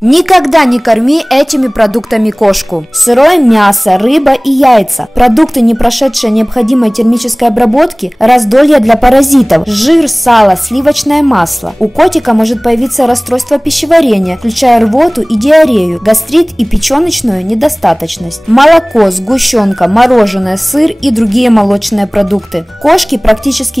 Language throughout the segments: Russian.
Никогда не корми этими продуктами кошку. Сырое мясо, рыба и яйца. Продукты, не прошедшие необходимой термической обработки, раздолье для паразитов, жир, сало, сливочное масло. У котика может появиться расстройство пищеварения, включая рвоту и диарею, гастрит и печеночную недостаточность. Молоко, сгущенка, мороженое, сыр и другие молочные продукты. Кошки практически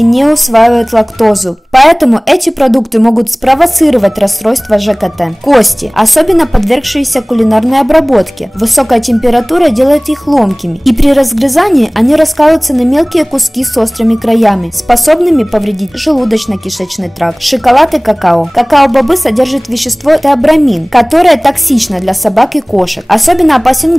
не усваивают лактозу, поэтому эти продукты могут спровоцировать расстройство ЖКТ. Кости, особенно подвергшиеся кулинарной обработке. Высокая температура делает их ломкими, и при разгрызании они раскалываются на мелкие куски с острыми краями, способными повредить желудочно-кишечный тракт. Шоколад и какао. Какао-бобы содержит вещество теобрамин, которое токсично для собак и кошек. Особенно опасен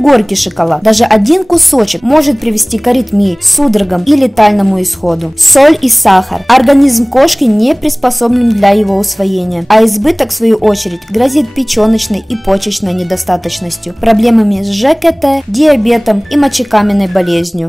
горький шоколад. Даже один кусочек может привести к аритмии, судорогам и летальному исходу. Соль и сахар. Организм кошки не приспособлен для его усвоения, а избыток, в свою очередь, грозит печеночной желудочной и почечной недостаточностью, проблемами с ЖКТ, диабетом и мочекаменной болезнью.